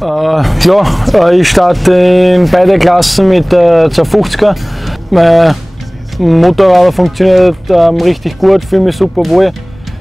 Äh, ja, äh, ich starte in beide Klassen mit der 250er. Mein Motorrad funktioniert ähm, richtig gut, fühle mich super wohl.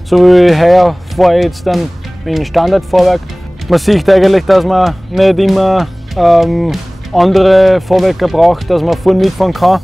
So wie heuer fahre ich jetzt dann mit Standardfahrwerk. Man sieht eigentlich, dass man nicht immer ähm, andere Fahrwerke braucht, dass man voll mitfahren kann.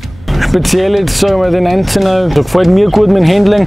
Speziell jetzt sagen wir, die 19er, da gefällt mir gut dem Handling.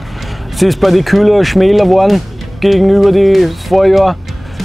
Es ist bei den Kühler schmäler geworden gegenüber den Vorjahren.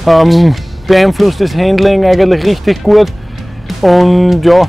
Ähm, beeinflusst das Handling eigentlich richtig gut. Und ja,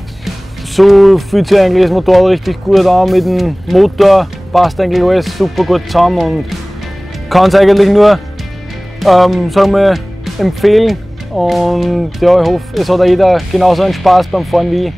so fühlt sich eigentlich das Motorrad richtig gut an mit dem Motor, passt eigentlich alles super gut zusammen und kann es eigentlich nur ähm, sagen wir, empfehlen. Und ja, ich hoffe, es hat jeder genauso einen Spaß beim Fahren wie ich.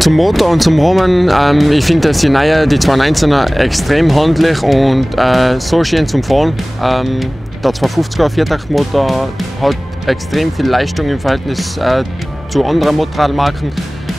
Zum Motor und zum Rahmen, ähm, ich finde, dass die neue, die 219er extrem handlich und äh, so schön zum Fahren. Ähm, der 250er Viertaktmotor hat extrem viel Leistung im Verhältnis äh, zu anderen Motorradmarken.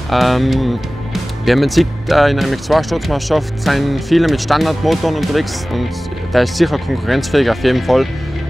Ähm, wie man sieht, äh, in der MX2-Sturzmeisterschaft sind viele mit Standardmotoren unterwegs und der ist sicher konkurrenzfähig auf jeden Fall.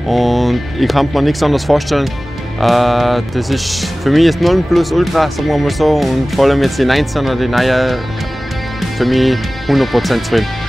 Und ich kann mir nichts anderes vorstellen, äh, das ist für mich das Nonplusultra, sagen wir mal so. Und vor allem jetzt die 19er, die neue, für mich 100% zufrieden.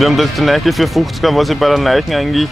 Wir haben das die neue 450er, was ich bei der Neichen eigentlich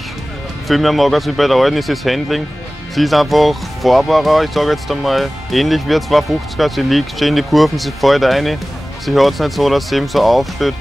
viel mehr mag als bei der alten, ist das Handling. Sie ist einfach fahrbarer, ich sage jetzt einmal ähnlich wie 250er. Sie liegt schön in die Kurven, sie fällt rein. Sie hat es nicht so, dass sie eben so aufsteht.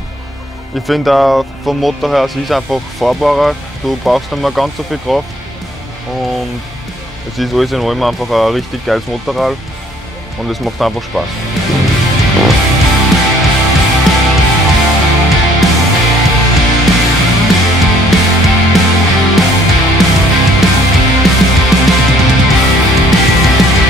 Ich finde auch vom Motor her, sie ist einfach fahrbarer. Du brauchst nicht mehr ganz so viel Kraft. Und es ist alles in allem einfach ein richtig geiles Motorrad und es macht einfach Spaß.